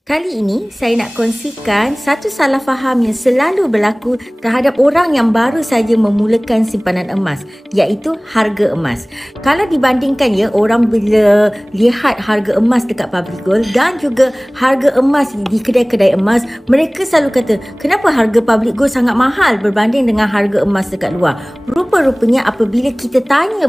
Kali ini saya nak kongsikan satu salah faham yang selalu berlaku terhadap orang yang baru saja memulakan simpanan emas iaitu harga emas. Kalau dibandingkan ya orang bila lihat harga emas dekat public gold dan juga harga emas di kedai-kedai emas mereka selalu kata kenapa harga public gold sangat mahal berbanding dengan harga emas dekat luar. Rupa-rupanya apabila kita tanya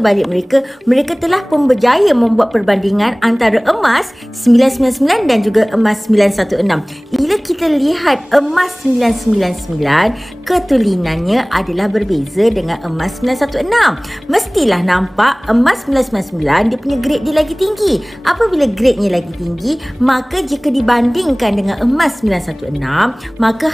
balik mereka mereka telah pun berjaya membuat perbandingan antara emas 999 dan juga emas 9 916. Bila kita lihat emas 999, ketulinannya adalah berbeza dengan emas 916. Mestilah nampak emas 999 dia punya grade dia lagi tinggi. Apabila grade-nya lagi tinggi, maka jika dibandingkan dengan emas 916, maka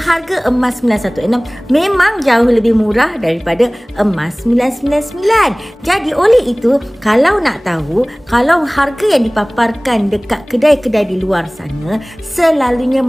harga emas 916 memang jauh lebih murah daripada emas 999. Jadi oleh itu, kalau nak tahu, kalau harga yang dipaparkan dekat kedai-kedai di luar sana, selalunya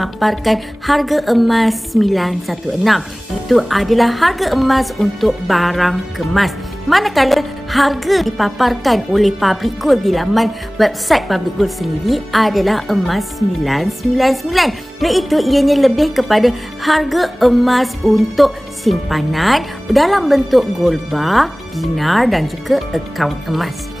memaparkan harga emas 916. Itu adalah harga emas untuk barang kemas. Manakala harga dipaparkan oleh Public Gold di laman website Public Gold sendiri adalah emas 999. Iaitu ianya lebih kepada harga emas untuk simpanan dalam bentuk gold bar, dinar dan juga akaun emas.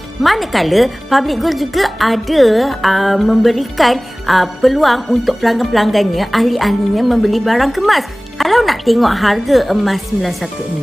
Manakala Public Gold juga ada uh, memberikan uh, peluang untuk pelanggan-pelanggannya, ahli-ahlinya membeli barang kemas. Kalau nak tengok harga emas 916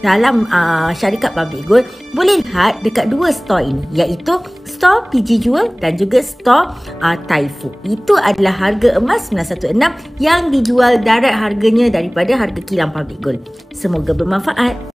dalam uh, syarikat Public Gold, boleh lihat dekat dua store ini iaitu store PG Jewel dan juga store uh, Taifu. Itu adalah harga emas 916 yang dijual darat harganya daripada harga kilang Public Gold. Semoga bermanfaat.